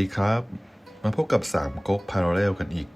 ดีครับ มาพบกับสามก๊กพาราเรลกันอีก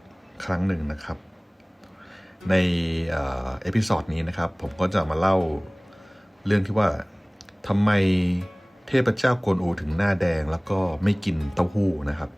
ครั้งหนึ่งนะครับ ในเอพิซอดนี้นะครับ ผมก็จะมาเล่าเรื่องที่ว่าทำไมเทพเจ้ากวนอูถึงหน้าแดงแล้วก็ไม่กินเต้าหู้นะครับ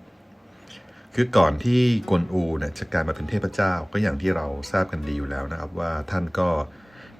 คือก่อนที่กวนอูเนี่ยจะกลายมาเป็นเทพเจ้าก็อย่างที่เราทราบกันดีอยู่แล้วนะครับ ว่าท่านก็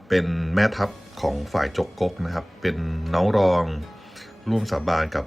เป็นแม่ทัพของฝ่ายจกกกนะครับ เป็นน้องรองร่วมสาบานกับ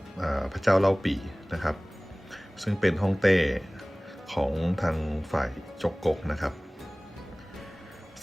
พระเจ้าเล่าปีนะครับ ซึ่งเป็นฮ่องเต้ของทางฝ่ายจกกกนะครับ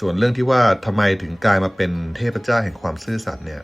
ส่วนเรื่องที่ว่าทำไมถึงกลายมาเป็นเทพเจ้าแห่งความซื่อสัตย์เนี่ย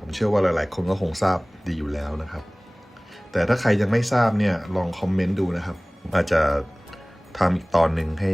ผมเชื่อว่าหลาย ๆ คนก็คงทราบดีอยู่แล้วนะครับ แต่ถ้าใครยังไม่ทราบเนี่ยลองคอมเมนต์ดูนะครับ อาจจะทำอีกตอนหนึ่งให้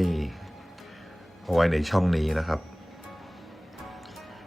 เอาไว้ในช่องนี้นะครับ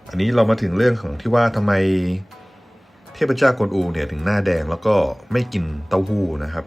อันนี้เรามาถึงเรื่องของที่ว่าทำไมเทพเจ้ากวนอูเนี่ยถึงหน้าแดงแล้วก็ไม่กินเต้าหู้นะครับ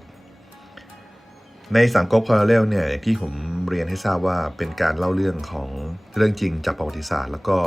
ในสามก๊กพาราเรลเนี่ยอย่างที่ผมเรียนให้ทราบว่าเป็นการเล่าเรื่องของเรื่องจริงจากประวัติศาสตร์ แล้วก็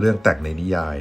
เรื่องแต่งในนิยาย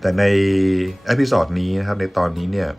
แต่ในเอพิ o d ดนี้นะครับในตอนนี้เนี่ย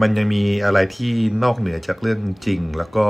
มันยังมีอะไรที่นอกเหนือจากเรื่องจริง แล้วก็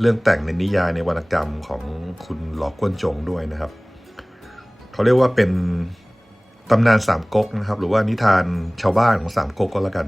เรื่องแต่งในนิยายในวรรณกรรมของคุณหลอกกวนจงด้วยนะครับเขาเรียกว่าเป็นตำนานสามก๊กนะครับ หรือว่านิทานชาวบ้านของสามก๊กก็แล้วกัน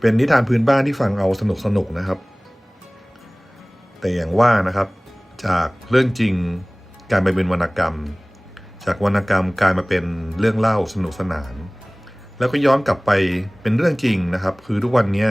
เป็นนิทานพื้นบ้านที่ฟังเอาสนุกสนุกนะครับ แต่อย่างว่านะครับ จากเรื่องจริงกลายไปเป็นวรรณกรรม จากวรรณกรรมกลายมาเป็นเรื่องเล่าสนุกสนาน แล้วก็ย้อนกลับไปเป็นเรื่องจริงนะครับ คือทุกวันนี้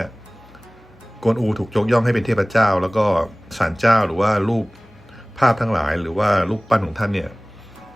กวนอูถูกยกย่องให้เป็นเทพเจ้า แล้วก็ศาลเจ้าหรือว่ารูปภาพทั้งหลาย หรือว่ารูปปั้นของท่านเนี่ย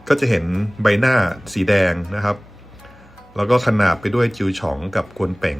ก็จะเห็นใบหน้าสีแดงนะครับ แล้วก็ขนาบไปด้วยจิวฉองกับกวนเป๋ง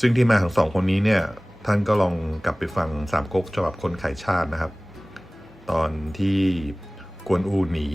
ซึ่งที่มาของสองคนนี้เนี่ยท่านก็ลองกลับไปฟังสามก๊กฉบับคนไข่ชาตินะครับ ตอนที่กวนอูหนี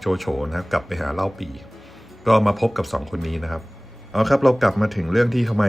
โชโฉนะครับกลับไปหาเล่าปี ก็มาพบกับสองคนนี้นะครับเอาครับเรากลับมาถึงเรื่องที่ทำไม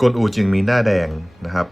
กวนอูจึงมีหน้าแดงนะครับ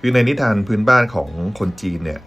คือในนิทานพื้นบ้านของคนจีนเนี่ย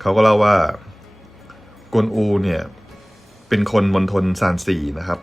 เขาก็เล่าว่ากวนอูเนี่ยเป็นคนมณฑลซานซีนะครับ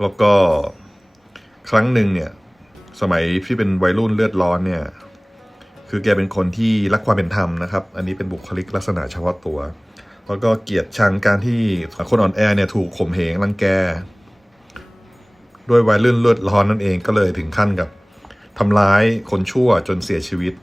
แล้วก็ครั้งหนึ่งเนี่ย สมัยที่เป็นวัยรุ่นเลือดร้อนเนี่ย คือแกเป็นคนที่รักความเป็นธรรมนะครับ อันนี้เป็นบุคลิกลักษณะเฉพาะตัว แล้วก็เกลียดชังการที่คนอ่อนแอเนี่ยถูกข่มเหงรังแก ด้วยวัยรุ่นเลือดร้อนนั่นเองก็เลยถึงขั้นกับทำร้ายคนชั่วจนเสียชีวิต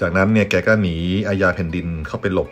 จากนั้นเนี่ยแกก็หนีอาญาแผ่นดินเข้าไปหลบ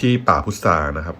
ที่ป่าพุทรานะครับ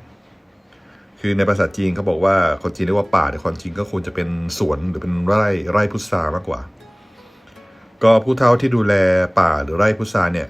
คือในภาษาจีนเขาบอกว่าคนจีนเรียกว่าป่าแต่ความจริงก็ควรจะเป็นสวนหรือเป็นไร่ไร่พุทรามากกว่า ก็ผู้เฒ่าที่ดูแลป่าหรือไร่พุทราเนี่ย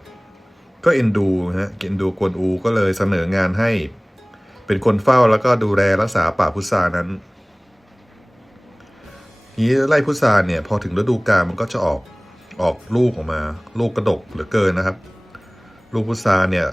ก็เอ็นดูนะฮะเอ็นดูกวนอูก็เลยเสนองานให้ เป็นคนเฝ้าแล้วก็ดูแลรักษาป่าพุทรานั้นนี้ไร่พุทราเนี่ยพอถึงฤดูกาลมันก็จะออกออกลูกออกมา ลูกกระดกเหลือเกินนะครับ ลูกพุทราเนี่ย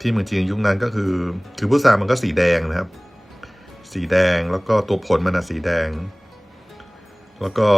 ที่เมืองจีนยุคนั้นก็คือ คือพุทรามันก็สีแดงนะครับ สีแดง แล้วก็ตัวผลมันอะสีแดง แล้วก็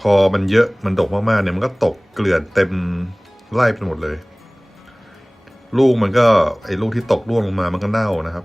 พอมันเยอะมันดกมากๆเนี่ยมันก็ตกเกลื่อนเต็มไร่ไปหมดเลย ลูกมันก็ไอ้ลูกที่ตกร่วงลงมามันก็เน่านะครับ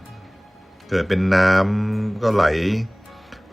เกิดเป็นน้ำก็ไหล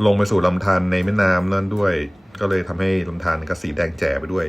ลงไปสู่ลำธารในแม่น้ำนั่นด้วย ก็เลยทำให้ลำธารก็สีแดงแจ๋ไปด้วย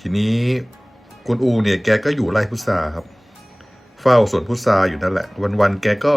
ทีนี้กวนอูเนี่ยแกก็อยู่ไร่พุทราครับ เฝ้าสวนพุทราอยู่นั่นแหละ วันๆแกก็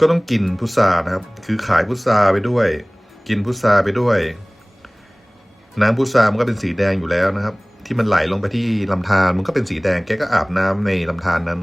ก็ต้องกินพุทรานะครับ คือขายพุทราไปด้วย กินพุทราไปด้วย น้ำพุทรามันก็เป็นสีแดงอยู่แล้วนะครับ ที่มันไหลลงไปที่ลำธารมันก็เป็นสีแดงแกก็อาบน้ำในลำธารนั้น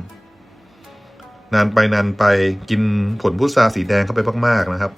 นานไปนานไปกินผลพุทราสีแดงเข้าไปมากๆนะครับ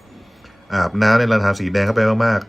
อาบน้ำในลำธารสีแดงเข้าไปมาก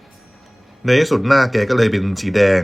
ๆในที่สุดหน้าแกก็เลยเป็นสีแดง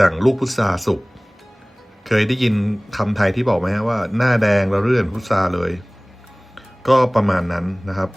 ดั่งลูกพุทราสุก เคยได้ยินคำไทยที่บอกไหมฮะว่า หน้าแดงระเรื่อนพุทราเลย ก็ประมาณนั้นนะครับ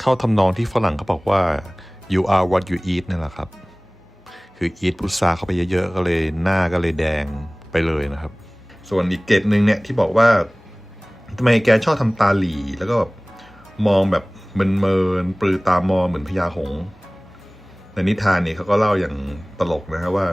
เข้าทำนองที่ฝรั่งเขาบอกว่า you are what you eat นี่แหละครับ คือ eat พุทราเข้าไปเยอะๆก็เลยหน้าก็เลยแดงไปเลยนะครับ ส่วนอีกเกตหนึ่งเนี่ยที่บอกว่าทำไมแกชอบทำตาหลีแล้วก็แบบมองแบบเมินๆปลือตามองเหมือนพญาหงส์ในนิทานเนี่ยเขาก็เล่าอย่างตลกนะครับว่า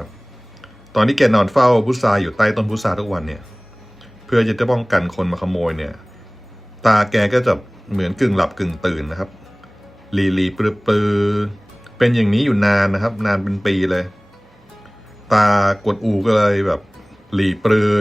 ตอนที่แกนอนเฝ้าพุทราอยู่ใต้ต้นพุทราทุกวันเนี่ย เพื่อจะได้ป้องกันคนมาขโมยเนี่ย ตาแกก็จะเหมือนกึ่งหลับกึ่งตื่นนะครับหลีลีปลือปลือเป็นอย่างนี้อยู่นานนะครับ นานเป็นปีเลย ตากดอูก็เลยแบบหลีปลือ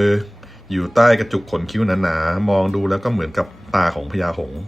อยู่ใต้กระจุกขนคิ้วหนาๆมองดูแล้วก็เหมือนกับตาของพญาหงส์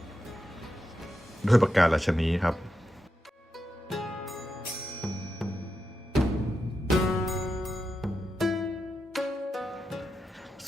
ด้วยประการราชนีครับ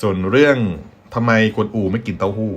ส่วนเรื่องทำไมกวนอูไม่กินเต้าหู้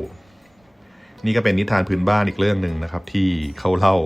นี่ก็เป็นนิทานพื้นบ้านอีกเรื่องหนึ่งนะครับ ที่เขาเล่า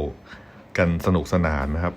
กันสนุกสนานนะครับ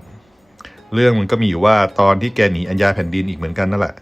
เรื่องมันก็มีอยู่ว่าตอนที่แกหนีอัญญาแผ่นดินอีกเหมือนกันนั่นแหละ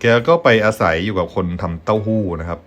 แกก็ไปอาศัยอยู่กับคนทำเต้าหู้นะครับ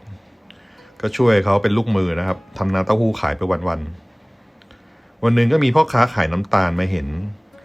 ก็ช่วยเขาเป็นลูกมือนะครับทำนาเต้าหู้ขายไปวันๆวันหนึ่งก็มีพ่อค้าขายน้ำตาลมาเห็น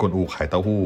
กวนอูขายเต้าหู้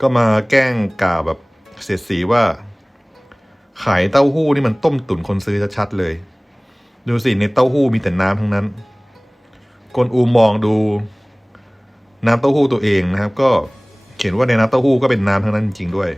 ก็มาแกล้งกล่าวแบบเสียดสีว่า ขายเต้าหู้นี่มันต้มตุ๋นคนซื้อชัดๆเลย ดูสิในเต้าหู้มีแต่น้ำทั้งนั้นกนอูมองดูน้ำเต้าหู้ตัวเองนะครับ ก็เขียนว่าในน้ำเต้าหู้ก็เป็นน้ำทั้งนั้นจริงด้วย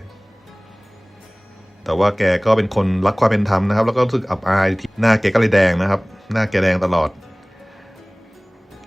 แต่ว่าแกก็เป็นคนรักความเป็นธรรมนะครับ แล้วก็รู้สึกอับอายที่หน้าแกก็เลยแดงนะครับ หน้าแกแดงตลอด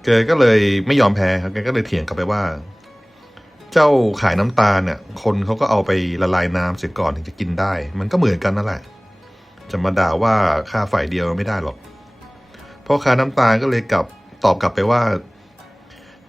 แกก็เลยไม่ยอมแพ้ครับแกก็เลยเถียงกลับไปว่า เจ้าขายน้ำตาลเนี่ย คนเขาก็เอาไปละลายน้ำเสร็จก่อนถึงจะกินได้ มันก็เหมือนกันนั่นแหละ จะมาด่าว่าค่าฝ่ายเดียวไม่ได้หรอกพ่อค้าน้ำตาลก็เลยกลับตอบกลับไปว่า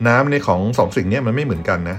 น้ำในของสองสิ่งเนี้ยมันไม่เหมือนกันนะ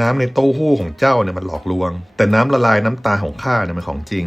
น้ำในเต้าหู้ของเจ้าเนี่ยมันหลอกลวง แต่น้ำละลายน้ำตาของข้าเนี่ยมันของจริง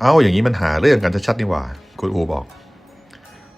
เอ้าอย่างนี้มันหาเรื่องกันชัดๆนี่หว่าคุณอูบอก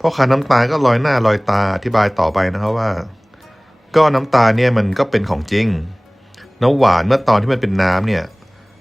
พ่อค้าน้ำตาลก็ลอยหน้าลอยตาอธิบายต่อไปนะครับว่า ก็น้ำตาลเนี่ยมันก็เป็นของจริง น้ำหวานเมื่อตอนที่มันเป็นน้ำเนี่ย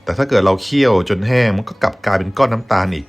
แต่ถ้าเกิดเราเคี่ยวจนแห้งมันก็กลับกลายเป็นก้อนน้ำตาลอีก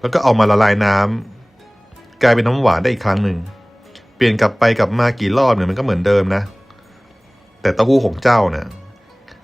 แล้วก็เอามาละลายน้ำกลายเป็นน้ำหวานได้อีกครั้งหนึ่งเปลี่ยนกลับไปกลับมากี่รอบเนี่ยมันก็เหมือนเดิมนะ แต่เต้าหู้ของเจ้าเนี่ย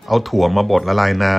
เอาถั่วมาบดละลายน้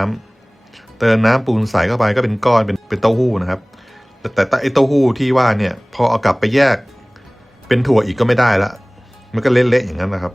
ำเติมน้ำปูนใส่เข้าไปก็เป็นก้อนเป็นเป็นเต้าหู้นะครับ แต่แต่ไอเต้าหู้ที่ว่าเนี่ย พอเอากลับไปแยก เป็นถั่วอีกก็ไม่ได้ละ มันก็เละๆอย่างนั้นนะครับ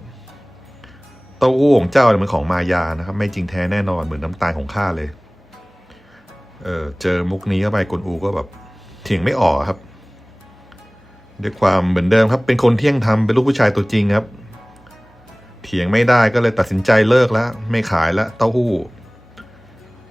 เต้าหู้ของเจ้าเนี่ยมันของมายานะครับ ไม่จริงแท้แน่นอนเหมือนน้ำตาลของข้าเลย เออเจอมุกนี้เข้าไปกวนอูก็แบบเถียงไม่ออกครับ ด้วยความเหมือนเดิมครับ เป็นคนเที่ยงธรรมเป็นลูกผู้ชายตัวจริงครับ เถียงไม่ได้ก็เลยตัดสินใจเลิกแล้วไม่ขายแล้วเต้าหู้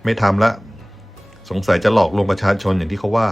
ไม่ทำละ สงสัยจะหลอกลวงประชาชนอย่างที่เขาว่า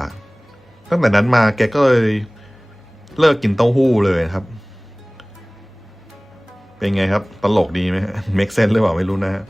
ตั้งแต่นั้นมาแกก็เลยเลิกกินเต้าหู้เลยครับ เป็นไงครับ ตลกดีไหมเมกเซนหรือเปล่าไม่รู้นะฮะ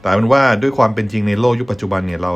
แต่เป็นว่าด้วยความเป็นจริงในโลกยุคปัจจุบันเนี่ยเรา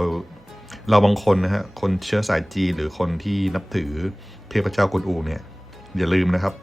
เราบางคนนะฮะคนเชื้อสายจีนหรือคนที่นับถือเทพเจ้ากวนอูเนี่ย อย่าลืมนะครับ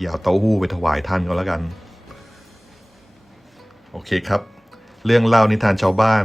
อย่าเอาเต้าหู้ไปถวายท่านก็แล้วกัน โอเคครับ เรื่องเล่านิทานชาวบ้าน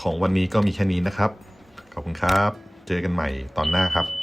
ของวันนี้ก็มีแค่นี้นะครับ ขอบคุณครับ เจอกันใหม่ตอนหน้าครับ